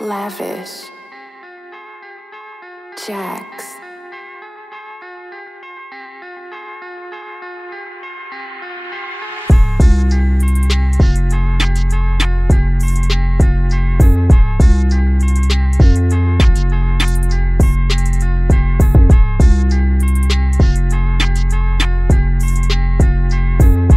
lavish, Jax.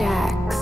Jax.